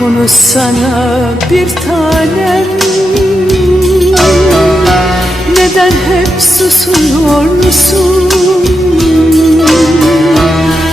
Konuşsana bir tanem. Neden hep susuyorsun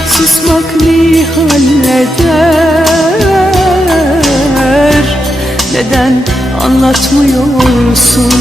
Susmak neyi halleder Neden anlatmıyorsun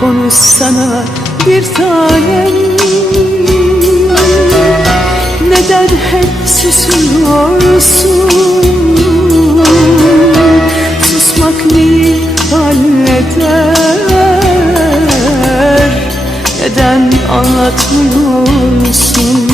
Konuşsana bir tanem Neden hep susuyorsun? Susmak neyi halleder Neden anlatmıyorsun?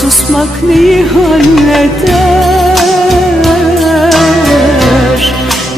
Susmak neyi halleder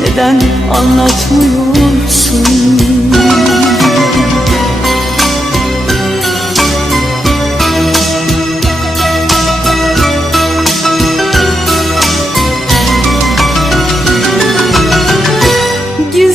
Neden anlatmıyorsun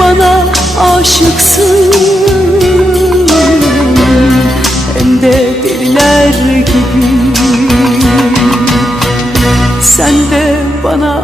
bana aşıksın. Hem de deliler gibi. Sen de bana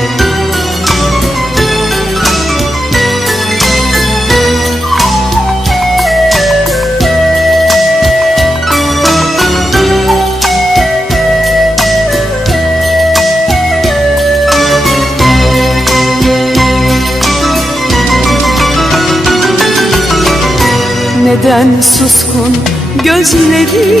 Neden suskun gözleri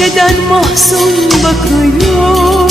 Neden mahzun bakıyor?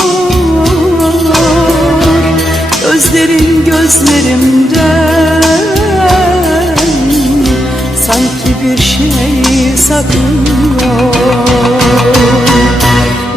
Gözlerin gözlerimden Sanki bir şey saklıyor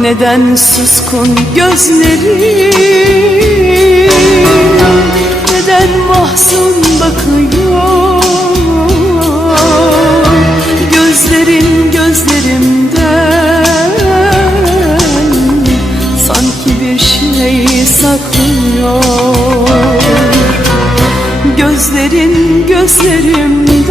Neden suskun gözleri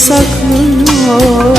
saklıyor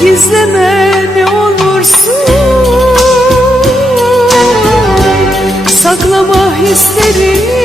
Gizleme ne olursun. Saklama hislerini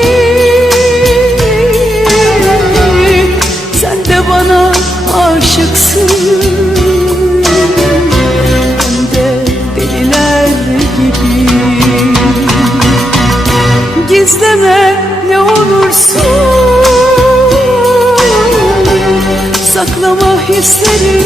Saklama hislerini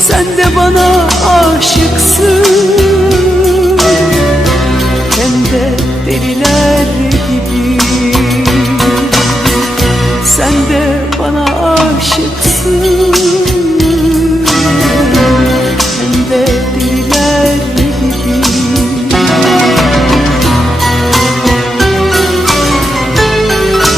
Sen de bana